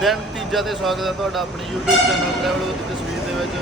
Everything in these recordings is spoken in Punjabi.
ਦਿਨ ਤੀਜਾ ਤੇ ਸਵਾਗਤ ਹੈ ਤੁਹਾਡਾ ਆਪਣੇ YouTube ਚੈਨਲ ਟਰੈਵਲ ਵਿਦ ਤਸਵੀਰ ਦੇ ਵਿੱਚ।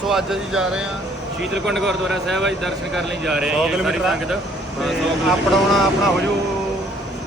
ਸੋ ਅੱਜ ਅਸੀਂ ਜਾ ਰਹੇ ਹਾਂ ਸ਼ੀਤਲਕੁੰਡ ਗੁਰਦੁਆਰਾ ਸਾਹਿਬ ਅੱਜ ਦਰਸ਼ਨ ਕਰਨ ਲਈ ਜਾ ਰਹੇ 100 ਹਾਂ ਜੀ ਸਾਰੀ ਕਿਲੋਮੀਟਰ। ਆ। ਸੰਗਤ। ਹਾਂ, 100 ਕਿਲੋਮੀਟਰ। ਆਪਣਾ ਆਪਣਾ ਹੋ ਜੂ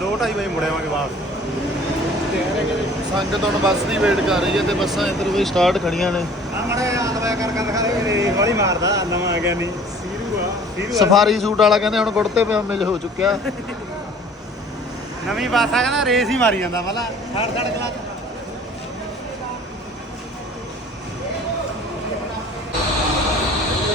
2:30 ਵਜੇ ਮੁੜ ਆਵਾਂਗੇ ਵਾਪਸ। ਸੰਗਤ ਹੁਣ ਬੱਸ ਦੀ ਵੇਟ ਕਰ ਰਹੀ ਹੈ ਤੇ ਬੱਸਾਂ ਇੱਧਰ ਵੀ ਸਟਾਰਟ ਖੜੀਆਂ ਨੇ। ਆ ਮੜੇ ਆਦਵਾ ਕਰ ਕਰ ਦਿਖਾ ਦੇ ਹੌਲੀ ਮਾਰਦਾ ਨਵਾਂ ਆ ਗਿਆ ਨਹੀਂ ਸੀਰੂ ਆ ਸੀਰੂ ਆ। ਸਫਾਰੀ ਸੂਟ ਵਾਲਾ ਕਹਿੰਦੇ ਹੁਣ ਕੁੜਤੇ ਪਜਾਮੇ 'ਚ ਹੋ ਚੁੱਕਿਆ। ਨਵੀਂ ਬੱਸ ਆ ਕਹਿੰਦਾ ਰੇਸ ਹੀ ਮਾਰੀ ਜਾਂਦਾ ਮਲਾ ਫੜ ਫੜ ਕਲਾ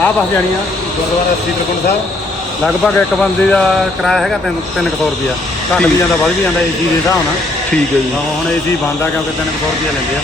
ਆ ਬੱਸ ਜਾਣੀ ਆ। ਗੁਰਦੁਆਰਾ ਸੀਤਰਕੁੰਡ ਸਾਹਿਬ। ਲਗਭਗ ਇੱਕ ਬੰਦੇ ਦਾ ਕਿਰਾਇਆ ਹੈਗਾ 3 300 ਰੁਪਿਆ ਘੱਟ ਵੀ ਜਾਂਦਾ ਵੱਧ ਵੀ ਜਾਂਦਾ ਏਸੀ ਦੇ ਹਿਸਾਬ ਨਾਲ। ਠੀਕ ਹੈ ਜੀ। ਹੁਣ ਏਸੀ ਬੰਦ ਆ ਕਿਉਂਕਿ 300 ਰੁਪਏ ਲੈਂਦੇ ਆ।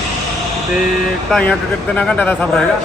ਤੇ ਢਾਈਆਂ ਕੁ ਤਿੰਨਾਂ ਘੰਟੇ ਦਾ ਸਫ਼ਰ ਹੈਗਾ।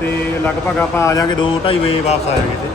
ਤੇ ਲਗਭਗ ਆਪਾਂ ਆ ਜਾਾਂਗੇ 2:30 ਵਜੇ ਵਾਪਸ ਆ ਜਾਾਂਗੇ ਤੇ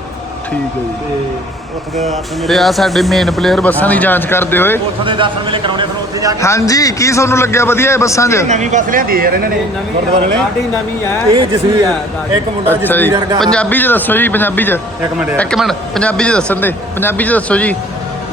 ਠੀਕ ਹੈ ਜੀ। ਤੇ ਉੱਥੇ ਦੇ ਦਰਸ਼ਨ ਤੇ ਮੇਲੇ ਆ ਸਾਡੇ ਮੇਨ ਪਲੇਅਰ ਬੱਸਾਂ ਦੀ ਜਾਂਚ ਕਰਦੇ ਹੋਏ। ਉੱਥੋਂ ਦੇ ਦਰਸ਼ਨ ਮੇਲੇ ਕਰਾਉਣੇ ਫਿਰ ਉੱਥੇ ਜਾ ਕੇ। ਹਾਂਜੀ ਕੀ ਤੁਹਾਨੂੰ ਲੱਗਿਆ? ਵਧੀਆ ਇਹ ਬੱਸਾਂ 'ਚ? ਇਹ ਨਵੀਂ ਬੱਸ ਲਿਆਂਦੀ ਯਾਰ ਇਹਨਾਂ ਨੇ ਗੁਰਦੁਆਰੇ ਨੇ ਗਾਡੀ ਨਵੀਂ ਹੈ ਇਹ ਜਸਵੀਰ ਇੱਕ ਮੁੰਡਾ ਅੱਛਾ ਜੀ। ਜਸਵੀਰ ਵਰਗਾ। ਪੰਜਾਬੀ 'ਚ ਦੱਸੋ ਜੀ ਪੰਜਾਬੀ 'ਚ। ਇੱਕ ਮਿੰਟ ਯਾਰ। ਇੱਕ ਮਿੰਟ ਪੰਜਾਬੀ 'ਚ ਦੱਸਣ ਦੇ। ਪੰਜਾਬੀ 'ਚ ਦੱਸੋ ਜੀ।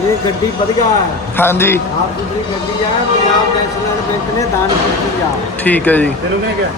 ਇਹ ਗੱਡੀ ਵਧੀਆ ਹੈ ਹਾਂਜੀ। ਆਪ ਦੂਸਰੀ ਗੱਡੀ ਹੈ ਪੰਜਾਬ ਨੈਸ਼ਨਲ ਬੈਂਕ ਨੇ ਦਾਨ ਕੀਤੀ ਆ। ਠੀਕ ਹੈ ਜੀ। ਤੈਨੂੰ ਕਿਹਾ?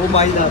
ਉਹ ਬਾਈ ਦਾ।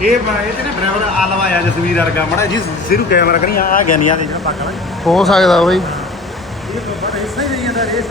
ਇਹ ਬਣਾ ਇਹ ਤੇ ਨਾ ਡਰਾਈਵਰ ਆ ਜਸਵੀਰ ਵਰਗਾ। ਮੜਾ ਜੀ ਸਿਰੂ ਕੈਮਰਾ ਕਰੀ ਆ ਗਿਆ ਨਹੀਂ ਆ ਦੇਖਣਾ ਪੱਕ ਹੋ ਸਕਦਾ ਬਈ। ਇਹ ਬੜਾ ਹਿੱਸਾ ਹੀ ਨਹੀਂ ਜਾਂਦਾ ਰੇਸ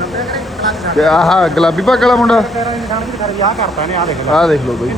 ਨੰਬਰ ਕਰੇ ਕੱਟ ਤੇ ਆਹ ਗੁਲਾਬੀ ਪੱਗ ਵਾਲਾ ਮੁੰਡਾ। ਤੇਰਾ ਇਨਸਾਨ ਵੀ ਕਰ ਆ ਕਰਤਾ ਨੇ ਆ ਦੇਖ ਲਓ ਬਈ।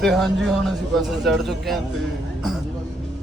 ਤੇ ਹਾਂਜੀ ਹੁਣ ਅਸੀਂ ਬੱਸ ਚੜ ਚੁੱਕੇ ਹਾਂ ਤੇ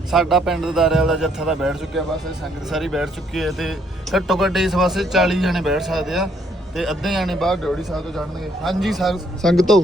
ਸਾਡਾ ਪਿੰਡ ਦਾਰੇ ਵਾਲਾ ਜੱਥਾ ਤਾਂ ਬੈਠ ਚੁੱਕਿਆ ਬੱਸ ਸੰਗਤ ਸਾਰੀ ਬੈਠ ਚੁੱਕੀ ਹੈ ਤੇ ਘੱਟੋ ਘੱਟ ਇਸ ਬੱਸੇ 40 ਜਣੇ ਬੈਠ ਸਕਦੇ ਆ। ਤੇ ਅੱਧੇ ਜਣੇ ਬਾਹਰ ਡਿਓੜੀ ਸਾਹਿਬ ਤੋਂ ਚੜਨਗੇ ਹਾਂਜੀ ਸਰ। ਸੰਗਤੋ।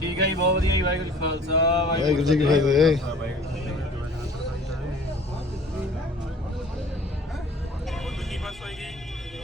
ਠੀਕ ਹੈ ਜੀ ਬਹੁਤ ਵਧੀਆ ਜੀ ਵਾਹਿਗੁਰੂ ਜੀ ਕਾ ਖਾਲਸਾ ਵਾਹਿਗੁਰੂ ਜੀ ਕੀ ਫਤਿਹ।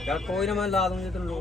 ਯਾਰ ਕੋਈ ਨਾ ਮੈਂ ਲਾ ਦੂੰਗੀ ਤੈਨੂੰ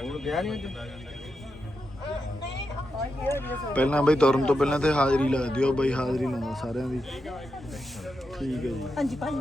ਹੁਣ ਗਿਆ ਨਹੀਂ ਅੱਜ? ਪਹਿਲਾਂ ਬਈ ਤੁਰਨ ਤੋਂ ਪਹਿਲਾਂ ਤੇ ਹਾਜ਼ਰੀ ਲਾ ਦਿਓ ਬਈ ਹਾਜ਼ਰੀ ਲਾਉਂਦਾ ਸਾਰਿਆਂ ਦੀ। ਠੀਕ ਹੈ ਜੀ। ਹਾਂਜੀ ਭਾਈ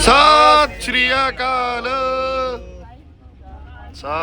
ਸਤਿ ਸ਼੍ਰੀ ਅਕਾਲ। ਸਾ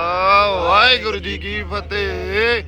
ਵਾਹਿਗੁਰੂ ਜੀ ਕੀ ਫਤਿਹ।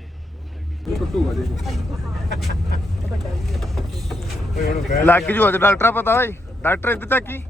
ਲੱਗ ਜੂ ਅੱਜ ਡਾਕਟਰ ਪਤਾ ਓਏ। ਡਾਕਟਰ ਇੱਥੇ ਤੱਕ ਹੀ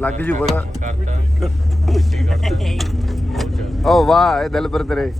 ਲੱਗ ਜੂ ਪਤਾ। ਓ ਵਾਹ ਇਹ ਦਿਲ ਪਰ ਤੇਰੇ।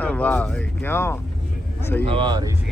ਓ ਵਾਹ ਏ, ਕਿਉਂ? ਸਹੀ। ਹਵਾ ਆ ਰਹੀ ਸੀ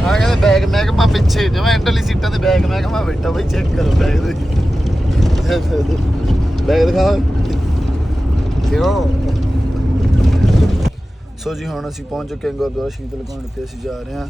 ਆ ਕਹਿੰਦੇ ਬੈਗ ਮਹਿਕਮਾ ਪਿੱਛੇ ਜਿਵੇਂ ਐਂਡਲੀ ਸੀਟਾਂ ਤੇ ਬੈਗ ਮਹਿਕਮਾ ਬੈਠਾ ਬਈ ਚੈੱਕ ਕਰੋ ਬੈਗ ਦੇ। ਬੈਗ ਦਿਖਾ। ਕਿਉਂ? ਸੋ ਜੀ ਹੁਣ ਅਸੀਂ ਪਹੁੰਚ ਚੁੱਕੇ ਹਾਂ ਗੁਰਦੁਆਰਾ ਸ਼ੀਤਲ ਕੁੰਡ ਤੇ ਅਸੀਂ ਜਾ ਰਹੇ ਹਾਂ।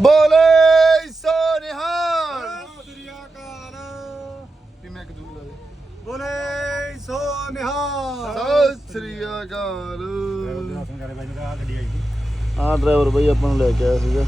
ਬੋਲੇ ਸੋ ਨਿਹਾਲ! ਵੀ ਮੈਂ ਇੱਕ ਦੂਰ ਲਾ ਦੇ। ਬੋਲੇ ਸੋ ਨਿਹਾਲ। ਸਤਿ ਸ੍ਰੀ ਅਕਾਲ। ਦਰਸ਼ਨ ਕਰੇ ਬਾਈ ਨੂੰ ਆ ਡਰਾਈਵਰ ਬਈ ਆਪਾਂ ਨੂੰ ਲੈ ਕੇ ਆਇਆ ਸੀਗਾ।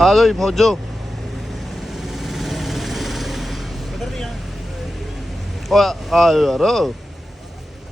ਆ ਜਾਓ ਜੀ ਫੌਜੋ। ਕਿੱਧਰ ਦੀ ਆ ਓਏ ਆ ਜਾਓ ਯਾਰ।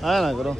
ਐ ਨਾ ਕਰੋ।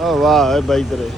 ਓ ਵਾਹ ਏ ਬਾਈ ਤੇਰੇ।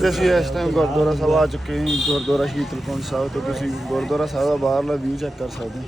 ਤੇ ਇਸ ਟਾਈਮ ਗੁਰਦੁਆਰਾ ਸਾਹਿਬ ਆ ਚੁੱਕੇ ਹਾਂ, ਗੁਰਦੁਆਰਾ ਸ਼ੀਤਲਕੁੰਡ ਸਾਹਿਬ ਤੋਂ। ਤੁਸੀਂ ਗੁਰਦੁਆਰਾ ਸਾਹਿਬ ਦਾ ਬਾਹਰਲਾ ਵਿਊ ਚੈੱਕ ਕਰ ਸਕਦੇ ਹੋ।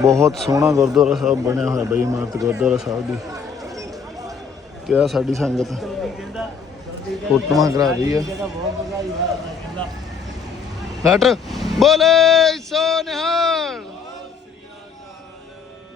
ਬਹੁਤ ਸੋਹਣਾ ਗੁਰਦੁਆਰਾ ਸਾਹਿਬ ਬਣਿਆ ਹੋਇਆ ਬਈ ਇਮਾਰਤ ਗੁਰਦੁਆਰਾ ਸਾਹਿਬ ਦੀ। ਤੇ ਆ ਸਾਡੀ ਸੰਗਤ ਫੋਟੋਆਂ ਕਰਾ ਰਹੀ ਆ। ਡਾਕਟਰ ਬੋਲੇ ਸੋ ਨਿਹਾਲ।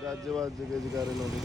ਗੱਜ ਵੱਜ ਕੇ ਜਗਾਰੇ ਲਾਉਂਦੇ।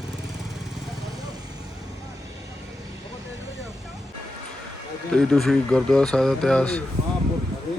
ਤੇ ਤੁਸੀਂ ਗੁਰਦੁਆਰਾ ਸਾਹਿਬ ਦਾ ਇਤਿਹਾਸ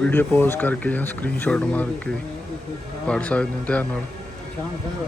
ਵੀਡੀਓ ਪੋਜ਼ ਕਰਕੇ ਜਾਂ ਸਕਰੀਨਸ਼ਾਟ ਮਾਰ ਕੇ ਪੜ ਸਕਦੇ ਹੋ ਧਿਆਨ ਨਾਲ।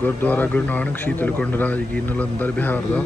ਗੁਰਦੁਆਰਾ ਗੁਰੂ ਨਾਨਕ ਸ਼ੀਤਲਕੁੰਡ ਰਾਜਗੀਰ ਨਲੰਦਰ ਬਿਹਾਰ ਦਾ।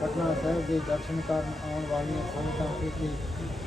ਪਟਨਾ ਸਾਹਿਬ ਦੇ ਦਰਸ਼ਨ ਕਰਨ ਆਉਣ ਵਾਲੀਆਂ ਸੰਗਤਾਂ ਤੇ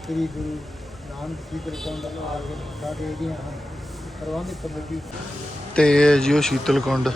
ਸ੍ਰੀ ਗੁਰੂ ਕੰਡ ਤੇ ਜੀ ਉਹ ਸ਼ੀਤਲਕੁੰਡ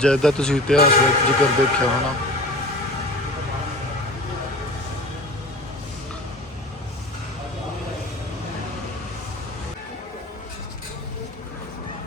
ਜਿਹਦਾ ਤੁਸੀਂ ਇਤਿਹਾਸ ਵਿੱਚ ਜ਼ਿਕਰ ਦੇਖਿਆ ਹੋਣਾ।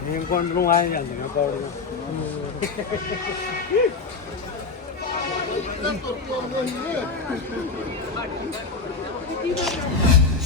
ਹੇਮਕੁੰਡ ਨੂੰ ਆਏ ਜਾਂਦੀਆਂ ਪੌੜੀਆਂ।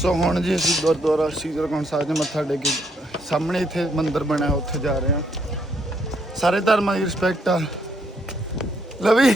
ਸੋ ਹੁਣ ਜੀ ਅਸੀਂ ਗੁਰਦੁਆਰਾ ਸ਼ੀਗਰਗੰਜ ਸਾਹਿਬ ਦੇ ਮੱਥਾ ਟੇਕ ਕੇ ਸਾਹਮਣੇ ਇੱਥੇ ਮੰਦਿਰ ਬਣਿਆ ਉੱਥੇ ਜਾ ਰਹੇ ਹਾਂ। ਸਾਰੇ ਧਰਮਾਂ ਦੀ ਰਿਸਪੈਕਟ ਆ। ਲਵੀ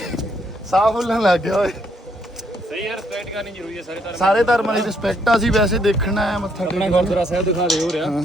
ਸਾਫ਼ ਹੁੱਲਣ ਲੱਗ ਗਿਆ ਓਏ। ਸਹੀ ਹੈ ਰਿਸਪੈਕਟ ਕਰਨੀ ਜ਼ਰੂਰੀ ਹੈ ਸਾਰੇ ਧਰਮ ਸਾਰੇ ਧਰਮਾਂ ਦੀ ਰਿਸਪੈਕਟ ਆ ਅਸੀਂ ਵੈਸੇ ਦੇਖਣਾ ਆ ਮੱਥਾ ਆਪਣਾ ਟੇਕਣ। ਗੁਰਦੁਆਰਾ ਸਾਹਿਬ ਦਿਖਾ ਦੇ ਹੋ। ਰਿਹਾ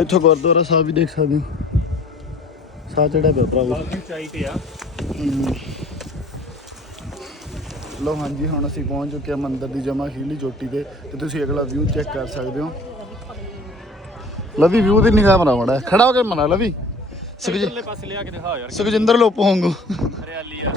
ਇੱਥੋਂ ਗੁਰਦੁਆਰਾ ਸਾਹਿਬ ਵੀ ਦੇਖ ਸਕਦੇ ਹੋ। ਸਾਹ ਚੜਾ ਪਿਆ ਭਰਾਵੋ। ਬਾਕੀ ਚਾਈ ਤੇ ਆ ਲੋ ਹਾਂਜੀ ਹੁਣ ਅਸੀਂ ਪਹੁੰਚ ਚੁੱਕੇ ਹਾਂ ਮੰਦਿਰ ਦੀ ਜਮਾ ਖੀਲੀ ਚੋਟੀ ਤੇ ਤੇ ਤੁਸੀਂ ਅਗਲਾ ਵਿਊ ਚੈੱਕ ਕਰ ਸਕਦੇ ਹੋ। ਲਵੀ ਵਿਊ ਦੀ ਨਿਗਾਹ ਮਰਾ ਮੜਾ ਖੜਾ ਹੋ ਕੇ ਮਨਾ ਲਵੀ। ਸੁਖਜ ਇਧਰਲੇ ਪਾਸੇ ਲਿਆ ਕੇ ਦਿਖਾ ਯਾਰ। ਸੁਖਜਿੰਦਰ ਲੋਪੋ ਹੋਂਗੋ ਹਰਿਆਲੀ ਆ।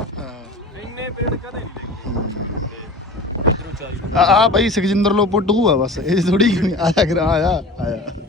ਇੰਨੇ ਪੇੜ ਕਦੇ ਨਹੀਂ ਦੇਖੇ। ਇਧਰੋਂ ਚਾਈ ਆ ਆ ਬਾਈ ਸੁਖਜਿੰਦਰ ਲੋਪੋ ਟੂ ਆ ਬਸ। ਇਹ ਥੋੜੀ ਆਇਆ ਕਰ ਆਇਆ ਆਇਆ।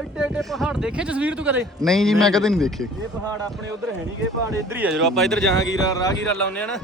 ਏਡੇ ਏਡੇ ਪਹਾੜ ਦੇਖੇ ਜਸਵੀਰ ਤੂੰ ਕਦੇ? ਨਹੀਂ ਜੀ ਮੈਂ ਕਦੇ ਨਹੀਂ ਦੇਖੇ। ਇਹ ਪਹਾੜ ਆਪਣੇ ਉਧਰ ਹੈ ਨਹੀਂਗੇ ਪਹਾੜ ਇੱਧਰ ਹੀ ਆ ਜਦੋਂ ਆਪਾਂ ਇੱਧਰ ਜਹਾਂਗੀਰਾ ਰਾਹਗੀਰਾ ਲਾਉਂਦੇ ਆ ਨਾ।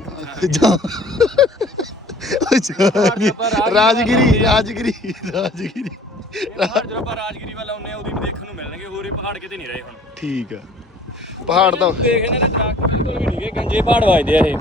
ਜਾ। ਰਾਜਗਿਰੀ ਰਾਜਗਿਰੀ ਰਾਜਗਿਰੀ। ਪਹਾੜ ਜਦੋਂ ਆਪਾਂ ਰਾਜਗੀਰੀ ਵੱਲ ਆਉਂਦੇ ਆ ਉਹਦੀ ਵੀ ਦੇਖਣ ਨੂੰ ਮਿਲਣਗੇ ਹੋਰ ਇਹ ਪਹਾੜ ਕਿਤੇ ਨਹੀਂ ਰਹੇ ਹੁਣ। ਠੀਕ ਆ। ਪਹਾੜ ਤਾਂ ਦੇਖ ਇਹਨਾਂ ਦੇ ਦਰਖਤ ਬਿਲਕੁਲ ਵੀ ਨਹੀਂਗੇ ਗੰਜੇ ਪਹਾੜ ਵੱਜਦੇ ਆ ਇਹ।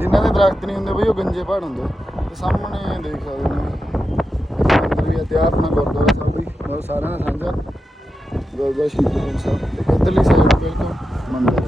ਜਿਨ੍ਹਾਂ ਦੇ ਦਰਖਤ ਨਹੀਂ ਹੁੰਦੇ ਬਈ ਉਹ ਗੰਜੇ ਪਹਾੜ ਹੁੰਦੇ ਤੇ ਸਾਹਮਣੇ ਦੇਖ ਸਕਦੇ ਨੇ ਵੀ ਤਿਆਰ ਆਪਣਾ ਗੁਰਦੁਆਰਾ ਸਾਹਿਬ ਵੀ ਬਹੁਤ ਸਾਰਿਆਂ ਦਾ ਸਾਂਝਾ। ਗੁਰਦੁਆਰਾ ਸ਼੍ਰੀ ਗੁਰੂ ਗ੍ਰੰਥ ਸਾਹਿਬ ਤੇ ਇੱਧਰਲੀ ਸਾਈਡ ਬਿਲਕੁਲ ਮੰਦਿਰ।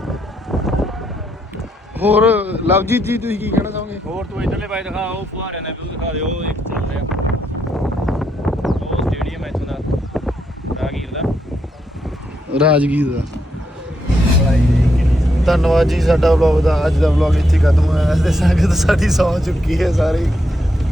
ਹੋਰ ਲਵਜੀਤ ਜੀ ਤੁਸੀਂ ਕੀ ਕਹਿਣਾ ਚਾਹੋਗੇ? ਹੋਰ ਤੂੰ ਇੱਧਰਲੇ ਪਾਸੇ ਦਿਖਾ ਉਹ ਫੁਹਾਰਿਆਂ ਨੇ ਵੀ ਦਿਖਾ ਦਿਓ ਇੱਕ ਚੱਲ ਰਿਹਾ। ਉਹ ਸਟੇਡੀਅਮ ਇੱਥੋਂ ਦਾ ਰਾਹਗੀਰ ਦਾ। ਰਾਜਗੀਰ ਦਾ। ਧੰਨਵਾਦ ਜੀ ਸਾਡਾ ਵਲੌਗ ਦਾ। ਅੱਜ ਦਾ ਵਲੌਗ ਇੱਥੇ ਖਤਮ ਹੋਇਆ ਤੇ ਸੰਗਤ ਸਾਡੀ ਸੌ ਚੁੱਕੀ ਹੈ ਸਾਰੇ।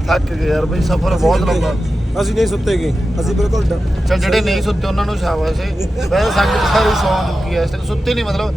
ਥੱਕ ਗਏ ਯਾਰ ਬਈ ਸਫ਼ਰ ਬਹੁਤ ਲੰਬਾ। ਅਸੀਂ ਨਹੀਂ ਸੁੱਤੇਗੇ ਅਸੀਂ ਬਿਲਕੁਲ ਡ- ਚਲ ਜਿਹੜੇ ਨਹੀਂ ਸੁੱਤੇ ਉਹਨਾਂ ਨੂੰ ਸ਼ਾਬਾਸ਼ ਹੈ ਵੈਸੇ ਸੰਗਤ ਸਾਰੀ ਸੌ ਚੁੱਕੀ ਹੈ ਇਸ ਸੁੱਤੇ ਨਹੀਂ ਮਤਲਬ।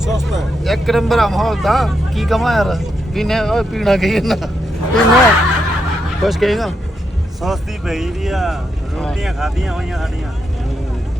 ਸੁਸਤ ਹੈ। ਇੱਕ ਨੰਬਰ ਆ ਮਾਹੌਲ ਤਾਂ ਕੀ ਕਮਾ ਯਾਰ? ਪੀਣੇ ਓਏ ਪੀਣਾ ਕਹੀ ਨਾ? ਪੀਣਾ ਕੁਛ ਕਹੇਗਾ? ਸਸਤੀ ਪਈ ਦੀ ਆ ਰੋਟੀਆਂ ਖਾਧੀਆਂ ਹੋਈਆਂ ਸਾਡੀਆਂ।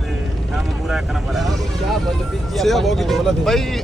ਤੇ ਕੰਮ ਪੂਰਾ ਇੱਕ ਨੰਬਰ ਆ। ਬਹੁਤ ਕੀਤੀ ਬੋਲਾ ਬਈ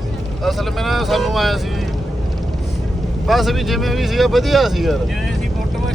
ਅਸਲ ਨਾ ਸਾਨੂੰ ਆਇਆ ਸੀ ਬਸ ਵੀ ਜਿਵੇਂ ਵੀ ਸੀਗਾ ਵਧੀਆ ਸੀ ਯਾਰ।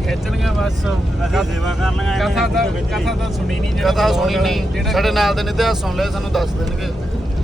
ਖਿੱਚਣੀਆਂ ਬਸ। ਅਸੀਂ ਸੇਵਾ ਕਰ ਲਾਂਗੇ ਕਥਾ ਤਾਂ ਕਥਾ ਤਾਂ ਸੁਣੀ ਨਹੀਂ ਜਿਹੜਾ ਕਥਾ ਸੁਣੀ ਮਾਹੌਲ ਨਹੀਂ। ਜਿਹੜਾ ਸਾਡੇ ਨਾਲ ਦੇ ਨੇ ਇਤਿਹਾਸ ਸੁਣ ਲਿਆ ਸਾਨੂੰ ਦੱਸ ਦੇਣਗੇ।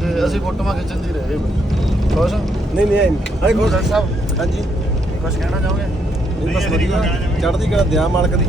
ਤੇ ਅਸੀਂ ਫੋਟੋਆਂ ਖਿੱਚਣ ਦੀ ਰਹਿ ਗਏ ਖੁਸ਼ ਨਹੀਂ ਨਹੀਂ ਆਈ ਖੁਸ਼। ਡਾਕਟਰ ਸਾਹਿਬ ਹਾਂਜੀ। ਕੁਛ ਕਹਿਣਾ ਚਾਹੋਗੇ? ਨਹੀਂ ਬਸ ਵਧੀਆ। ਚੜ੍ਹਦੀ ਕਲਾ ਦਿਆ ਮਾਲਕ ਦੀ।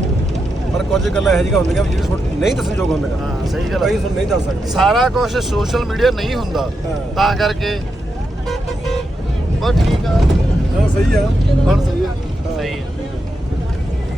ਪਰ ਕੁਝ ਗੱਲਾਂ ਇਹੋ ਜਿਹੀਆਂ ਹੁੰਦੀਆਂ ਜਿਹੜੀ ਨਹੀਂ ਦੱਸਣ ਯੋਗ ਹੁੰਦੀਆਂ। ਹਾਂ ਸਹੀ ਗੱਲ ਕਈ ਨਹੀਂ ਦੱਸ ਸਕਦੇ। ਸਾਰਾ ਕੁਝ ਸੋਸ਼ਲ ਮੀਡੀਆ ਨਹੀਂ ਹੁੰਦਾ। ਤਾਂ ਕਰਕੇ ਬਸ ਠੀਕ ਆ। ਹਾਂ ਸਹੀ ਆ। ਹੁਣ ਸਹੀ ਹੈ। ਸਹੀ ਹੈ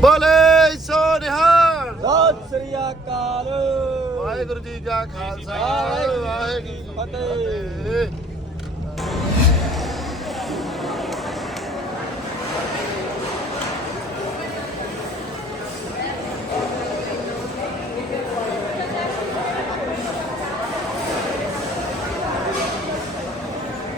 ਬੋਲੇ ਸੋ ਨਿਹਾਲ ਸਤਿ ਸ੍ਰੀ ਅਕਾਲ। ਵਾਹਿਗੁਰੂ ਜੀ ਕਾ ਖਾਲਸਾ ਵਾਹਿਗੁਰੂ ਜੀ ਕੀ। ਫਤਿਹ।